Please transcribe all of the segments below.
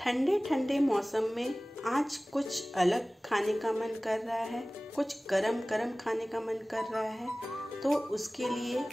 ठंडे ठंडे मौसम में आज कुछ अलग खाने का मन कर रहा है, कुछ गरम गरम खाने का मन कर रहा है तो उसके लिए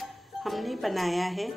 हमने बनाया है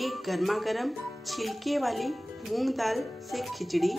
ये गर्मा गर्म छिलके वाली मूंग दाल से खिचड़ी,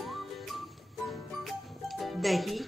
दही,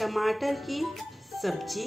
टमाटर की सब्ज़ी,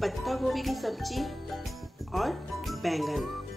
पत्ता गोभी की सब्ज़ी और बैंगन।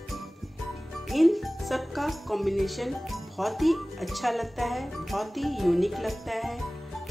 इन सब का कॉम्बिनेशन बहुत ही अच्छा लगता है, बहुत ही यूनिक लगता है।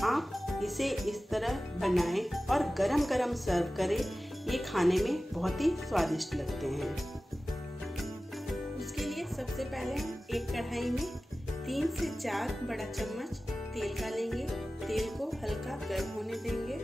आप इसे इस तरह बनाएँ और गरम गरम सर्व करें, ये खाने में बहुत ही स्वादिष्ट लगते हैं। उसके लिए सबसे पहले एक कढ़ाई में तीन से चार बड़ा चम्मच तेल डालेंगे। तेल को हल्का गर्म होने देंगे।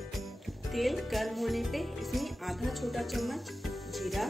तेल गर्म होने पे इसमें आधा छोटा चम्मच जीरा,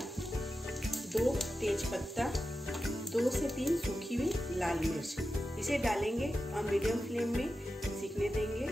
दो तेज पत्ता दो से तीन सूखी हुई लाल मिर्च। इसे डालेंगे और मीडियम फ्लेम में सीखने देंगे।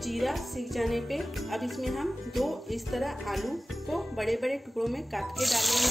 जीरा सीख जाने पे अब इसमें हम दो इस तरह आलू को बड़े बड़े टुकड़ों में काट के डालेंगे।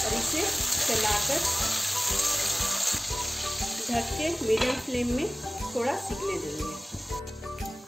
और इसे चलाकर ढक के मीडियम फ्लेम में थोड़ा सीखने देंगे।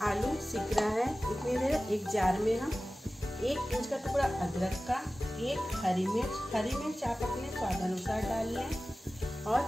आलू सीख रहा है। इतनी देर एक जार में हम एक इंच का टुकड़ा अदरक का एक हरी मिर्च हरी मिर्च आप अपने स्वाद अनुसार डाल लें और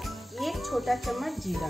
एक छोटा चम्मच जीरा।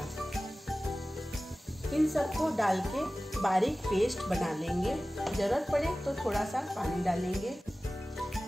इन सबको डाल के बारीक पेस्ट बना लेंगे। ज़रूरत पड़े तो थोड़ा सा पानी डालेंगे।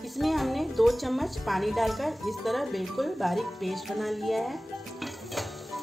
इसमें हमने दो चम्मच पानी डालकर इस तरह बिल्कुल बारीक पेस्ट बना लिया है।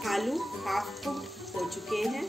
आलू हाफ़ कुक हो चुके हैं।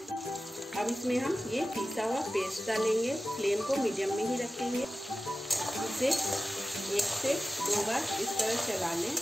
अब इसमें हम ये पीसा हुआ पेस्ट डालेंगे। फ्लेम को मीडियम में ही रखेंगे। इसे से दो बार इस तरह चला लें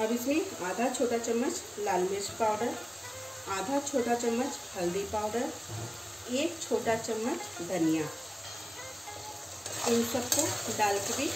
अब इसमें आधा छोटा चम्मच लाल मिर्च पाउडर, आधा छोटा चम्मच हल्दी पाउडर, एक छोटा चम्मच धनिया। इन सबको डाल के भी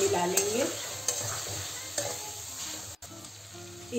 मिला लेंगे।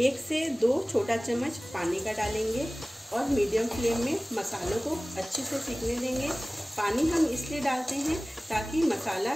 एक से दो छोटा चम्मच पानी का डालेंगे और मीडियम फ्लेम में मसालों को अच्छे से सीखने देंगे। पानी हम इसलिए डालते हैं ताकि मसाला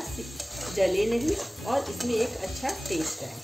जले नहीं और इसमें एक अच्छा टेस्ट आए।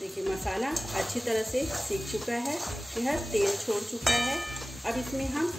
देखिए, मसाला अच्छी तरह से सीख चुका है, यह तेल छोड़ चुका है। अब इसमें हम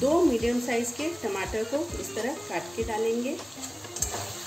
दो मीडियम साइज़ के टमाटर को इस तरह काट के डालेंगे।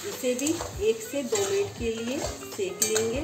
इसे भी एक से दो मिनट के लिए सेक लेंगे।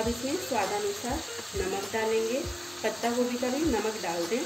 अब इसमें स्वादानुसार नमक डालेंगे। पत्ता गोभी का भी नमक डाल दें।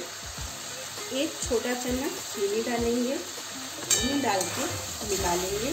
एक छोटा चम्मच चीनी डालेंगे घी डाल के मिला लेंगे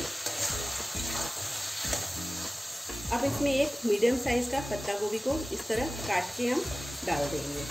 अब इसमें एक मीडियम साइज़ का पत्ता गोभी को इस तरह काट के हम डाल देंगे।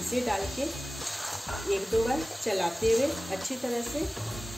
इसे डाल के एक दो बार चलाते हुए अच्छी तरह से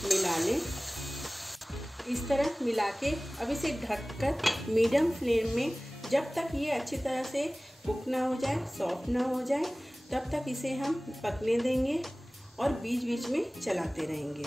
मिला लें इस तरह मिला के अब इसे ढककर मीडियम फ्लेम में जब तक ये अच्छी तरह से कुक ना हो जाए सॉफ्ट ना हो जाए तब तक इसे हम पकने देंगे और बीच बीच में चलाते रहेंगे।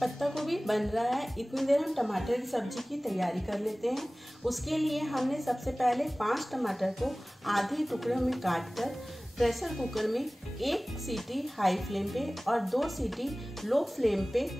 पत्ता गोभी बन रहा है। इतनी देर हम टमाटर की सब्ज़ी की तैयारी कर लेते हैं। उसके लिए हमने सबसे पहले पाँच टमाटर को आधे टुकड़ों में काट कर प्रेशर कुकर में एक सीटी हाई फ्लेम पे और दो सीटी लो फ्लेम पे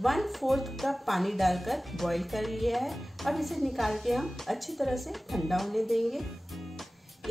वन फोर्थ कप पानी डालकर बॉईल कर लिया है। अब इसे निकाल के हम अच्छी तरह से ठंडा होने देंगे।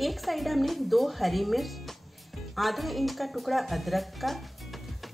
एक साइड हमने दो हरी मिर्च आधा इंच का टुकड़ा अदरक का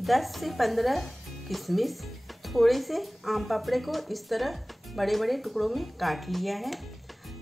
10 से 15 किशमिश थोड़े से आम पापड़े को इस तरह बड़े बड़े टुकड़ों में काट लिया है।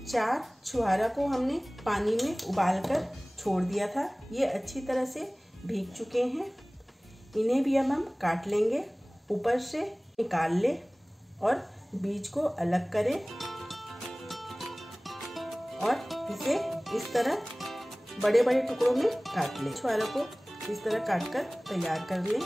चार छुहारा को हमने पानी में उबाल कर छोड़ दिया था। ये अच्छी तरह से भीग चुके हैं। इन्हें भी अब हम काट लेंगे। ऊपर से निकाल ले और बीज को अलग करें और इसे इस तरह बड़े बड़े टुकड़ों में काट लें। छुआरों को इस तरह काट कर तैयार कर लें।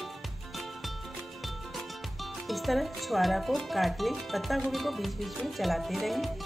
इस तरह छुआरा को काट लें। पत्ता गोभी को बीच बीच में चलाते रहें।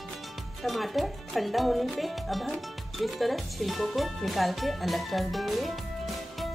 टमाटर ठंडा होने पे अब हम इस तरह छिलकों को निकाल के अलग कर देंगे।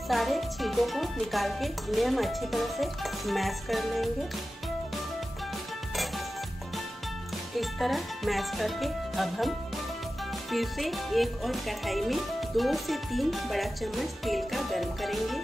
सारे छिलकों को निकाल के इन्हें हम अच्छी तरह से मैश कर लेंगे। इस तरह मैश करके अब हम फिर से एक और कढ़ाई में दो से तीन बड़ा चम्मच तेल का गर्म करेंगे।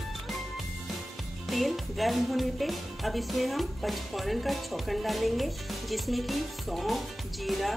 तेल गर्म होने पे अब इसमें हम पचफोरन का छौकन डालेंगे, जिसमें कि सौंफ, जीरा,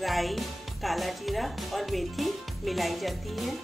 राई, काला जीरा और मेथी मिलाई जाती है।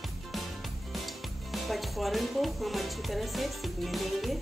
पचफोरन को हम अच्छी तरह से सीखने देंगे।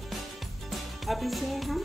अब इसमें हम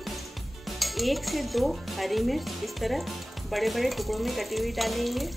एक से दो हरी मिर्च इस तरह बड़े बड़े टुकड़ों में कटी हुई डालेंगे।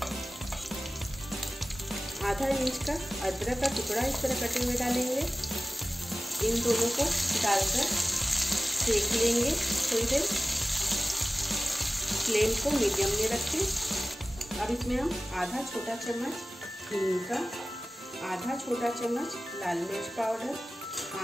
आधा इंच का अदरक का टुकड़ा इस तरह कटे हुए डालेंगे। इन दोनों को डालकर सेक लेंगे थोड़ी देर। फ्लेम को मीडियम में रखें। अब इसमें हम आधा छोटा चम्मच हींग का, आधा छोटा चम्मच लाल मिर्च पाउडर,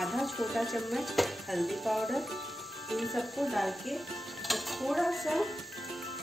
आधा छोटा चम्मच हल्दी पाउडर, इन सबको डाल के थोड़ा सा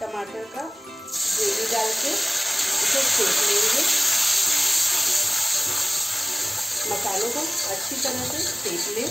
टमाटर का ग्रेवी डाल के इसे सेक लेंगे। मसालों को अच्छी तरह से सेक लें।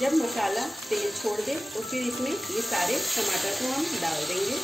जब मसाला तेल छोड़ दे तो फिर इसमें ये सारे टमाटर को हम डाल देंगे।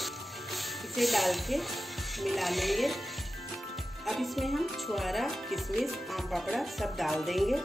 इसे डाल के मिला लेंगे। अब इसमें हम छुआरा, किशमिश, आम पापड़ा सब डाल देंगे।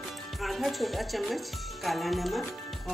आधा छोटा चम्मच काला नमक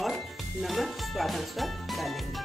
और नमक स्वादानुसार डालेंगे।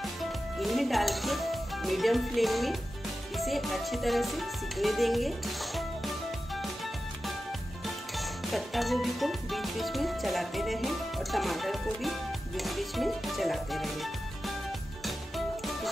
इन्हें डाल के मीडियम फ्लेम में इसे अच्छी तरह से सीखने देंगे। पत्ता गोभी को बीच बीच में चलाते रहें और टमाटर को भी बीच बीच में चलाते रहें।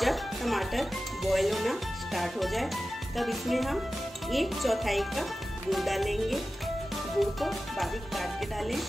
जब टमाटर बॉयल होना स्टार्ट हो जाए, तब इसमें हम एक चौथाई का गुड़ डालेंगे। गुड़ को बारीक काट के डालें।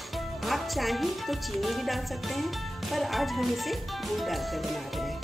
आप चाहें तो चीनी भी डाल सकते हैं, पर आज हम इसे गुड़ डालकर बना रहे हैं।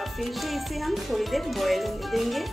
अब फिर से इसे हम थोड़ी देर बॉयल होने देंगे।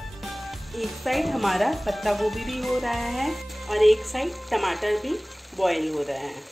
एक साइड हमारा पत्ता गोभी भी हो रहा है। और एक साइड टमाटर भी बॉईल हो रहा है।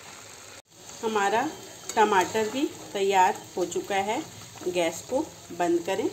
हमारा टमाटर भी तैयार हो चुका है। गैस को बंद करें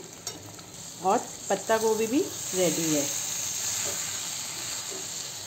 और पत्ता गोभी भी रेडी है।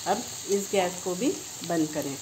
अब इस गैस को भी बंद करें।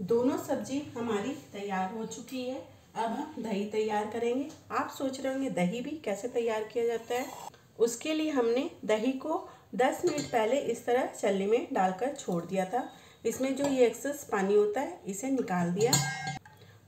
दोनों सब्ज़ी हमारी तैयार हो चुकी है। अब हम दही तैयार करेंगे। आप सोच रहे होंगे, दही भी कैसे तैयार किया जाता है? उसके लिए हमने दही को 10 मिनट पहले इस तरह चलने में डालकर छोड़ दिया था। इसमें जो ये एक्सेस पानी होता है, इसे निकाल दिया।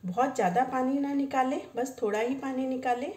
बहुत ज़्यादा पानी ना निकालें, बस थोड़ा ही पानी निकालें।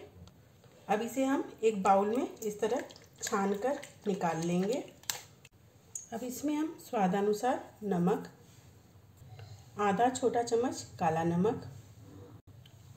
अब इसे हम एक बाउल में इस तरह छान कर निकाल लेंगे। अब इसमें हम स्वादानुसार नमक, आधा छोटा चम्मच काला नमक,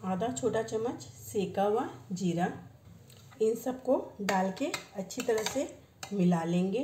आधा छोटा चम्मच सेका हुआ जीरा, इन सबको डाल के अच्छी तरह से मिला लेंगे।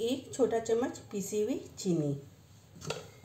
एक छोटा चम्मच पीसी हुई चीनी।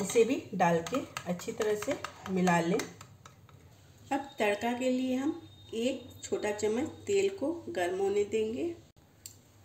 इसे भी डाल के अच्छी तरह से मिला लें। अब तड़का के लिए हम एक छोटा चम्मच तेल को गर्म होने देंगे।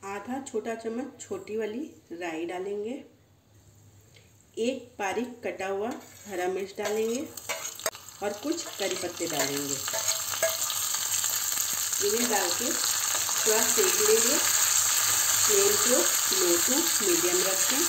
आधा छोटा चम्मच छोटी वाली राई डालेंगे। एक बारीक कटा हुआ हरा मिर्च डालेंगे और कुछ करी पत्ते डालेंगे। इन्हें डाल के थोड़ा सेक लेंगे। फ्लेम को लो टू मीडियम रखें।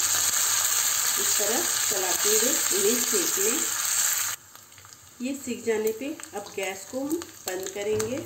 इस तरह चलाते हुए इन्हें सेक लें। ये सीख जाने पे अब गैस को हम बंद करेंगे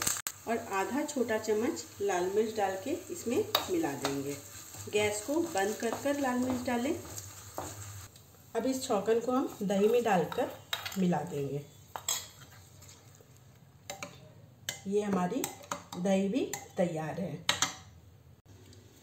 और आधा छोटा चम्मच लाल मिर्च डाल के इसमें मिला देंगे। गैस को बंद कर कर लाल मिर्च डालें। अब इस छौकन को हम दही में डालकर मिला देंगे। ये हमारी दही भी तैयार है।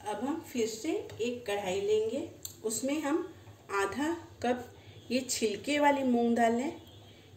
अब हम फिर से एक कढ़ाई लेंगे। उसमें हम आधा कप ये छिलके वाली मूंग दाल है।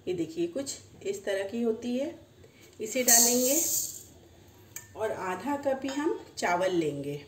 ये देखिए, कुछ इस तरह की होती है। इसे डालेंगे और आधा कप ही हम चावल लेंगे।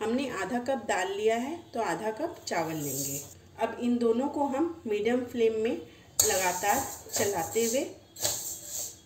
हमने आधा कप दाल लिया है तो आधा कप चावल लेंगे। अब इन दोनों को हम मीडियम फ्लेम में लगातार चलाते हुए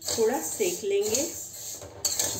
थोड़ा सेक लेंगे।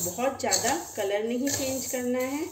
बहुत ज़्यादा कलर नहीं चेंज करना है।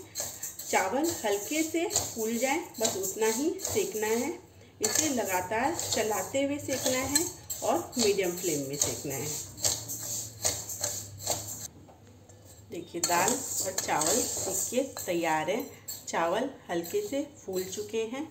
चावल हल्के से फूल जाए, बस उतना ही सेकना है। इसे लगातार चलाते हुए सेकना है और मीडियम फ्लेम में सेकना है। देखिए, दाल और चावल सीख के तैयार है। चावल हल्के से फूल चुके हैं।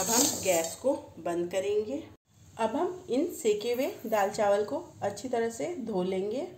अब हम गैस को बंद करेंगे। अब हम इन सेके हुए दाल चावल को अच्छी तरह से धो लेंगे।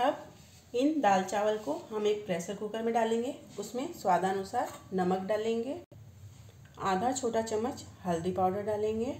अब इन दाल चावल को हम एक प्रेशर कुकर में डालेंगे। उसमें स्वादानुसार नमक डालेंगे। आधा छोटा चम्मच हल्दी पाउडर डालेंगे।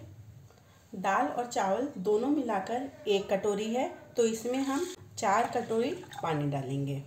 दाल और चावल दोनों मिलाकर एक कटोरी है तो इसमें हम चार कटोरी पानी डालेंगे।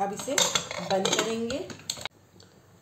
अब इसे बंद करेंगे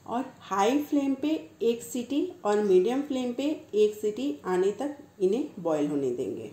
और हाई फ्लेम पे एक सीटी और मीडियम फ्लेम पे एक सीटी आने तक इन्हें बॉईल होने देंगे।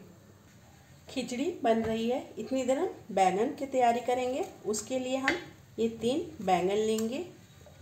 खिचड़ी बन रही है। इतनी देर हम बैंगन की तैयारी करेंगे। उसके लिए हम ये तीन बैंगन लेंगे।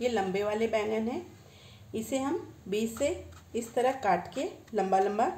ये लंबे वाले बैंगन हैं। इसे हम बीच से इस तरह काट के लंबा लंबा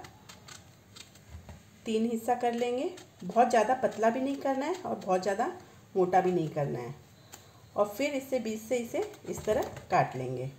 तीन हिस्सा कर लेंगे। बहुत ज़्यादा पतला भी नहीं करना है और बहुत ज़्यादा मोटा भी नहीं करना है। और फिर इससे बीच से इसे इस तरह काट लेंगे।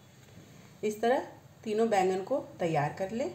इस तरह तीनों बैंगन को तैयार कर ले।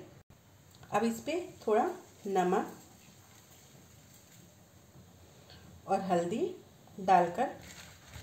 अब इस पर थोड़ा नमक और हल्दी डालकर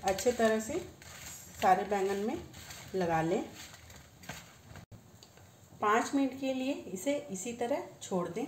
अच्छे तरह से सारे बैंगन में लगा लें। पाँच मिनट के लिए इसे इसी तरह छोड़ दें।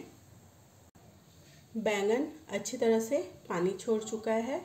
बैंगन अच्छी तरह से पानी छोड़ चुका है।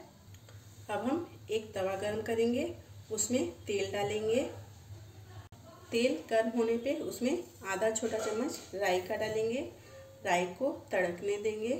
अब हम एक तवा गरम करेंगे, उसमें तेल डालेंगे। तेल गर्म होने पे उसमें आधा छोटा चम्मच राई का डालेंगे। राई को तड़कने देंगे।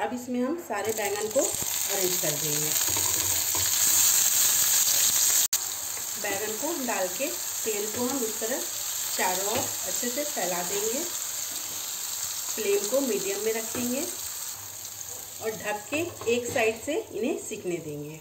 अब इसमें हम सारे बैंगन को अरेंज कर देंगे बैंगन को डाल के तेल को हम इस तरह चारों ओर अच्छे से फैला देंगे। फ्लेम को मीडियम में रखेंगे और ढक के एक साइड से इन्हें सीखने देंगे।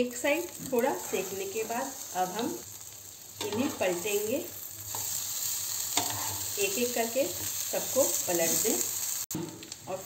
एक साइड थोड़ा सेकने के बाद अब हम इन्हें पलटेंगे। एक एक करके सबको पलट दें।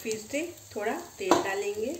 फिर से थोड़ा तेल डालेंगे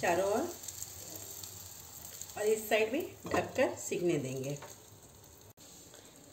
चारों ओर और इस साइड भी ढककर सीखने देंगे।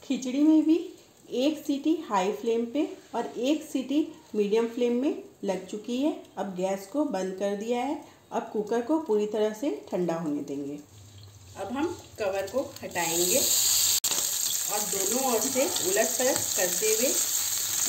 खिचड़ी में भी एक सीटी हाई फ्लेम पे और एक सीटी मीडियम फ्लेम में लग चुकी है। अब गैस को बंद कर दिया है। अब कुकर को पूरी तरह से ठंडा होने देंगे। अब हम कवर को हटाएँगे और दोनों ओर से उलट पलट करते हुए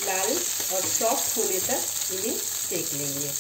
लाल और सॉफ्ट होने तक इन्हें सेक लेंगे।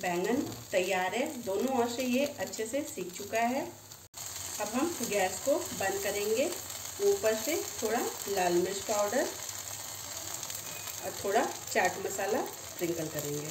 बैंगन तैयार है। दोनों ओर से ये अच्छे से सीख चुका है। अब हम गैस को बंद करेंगे। ऊपर से थोड़ा लाल मिर्च पाउडर और थोड़ा चाट मसाला स्प्रिंकल करेंगे।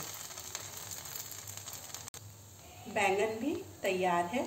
बैंगन भी तैयार है।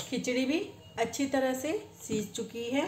खिचड़ी भी अच्छी तरह से सीज चुकी है।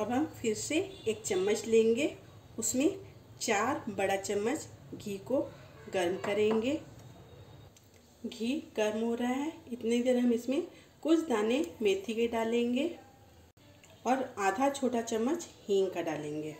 अब हम फिर से एक चम्मच लेंगे। उसमें चार बड़ा चम्मच घी को गर्म करेंगे। घी गर्म हो रहा है। इतनी देर हम इसमें कुछ दाने, मेथी के डालेंगे और आधा छोटा चम्मच हींग का डालेंगे।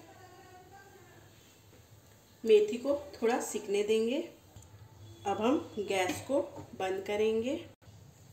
मेथी को थोड़ा सिकने देंगे। अब हम गैस को बंद करेंगे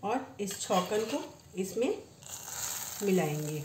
और इस छौकन को इसमें मिलाएँगे।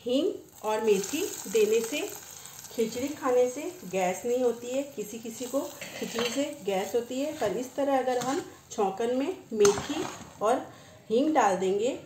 हींग और मेथी देने से खिचड़ी खाने से गैस नहीं होती है किसी किसी को खिचड़ी से गैस होती है। पर इस तरह अगर हम छौकन में मेथी और हींग डाल देंगे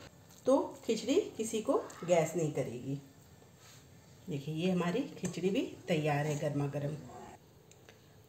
तो खिचड़ी किसी को गैस नहीं करेगी। देखिए, ये हमारी खिचड़ी भी तैयार है गर्मा गर्म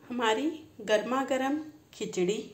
हमारी गर्मा गर्म खिचड़ी,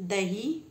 दही,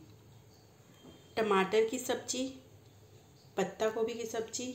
टमाटर की सब्ज़ी, पत्ता गोभी की सब्ज़ी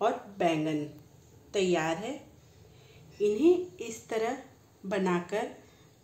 और बैंगन। तैयार है। इन्हें इस तरह बनाकर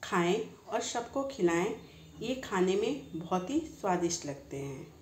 खाएँ और सबको खिलाएँ, ये खाने में बहुत ही स्वादिष्ट लगते हैं।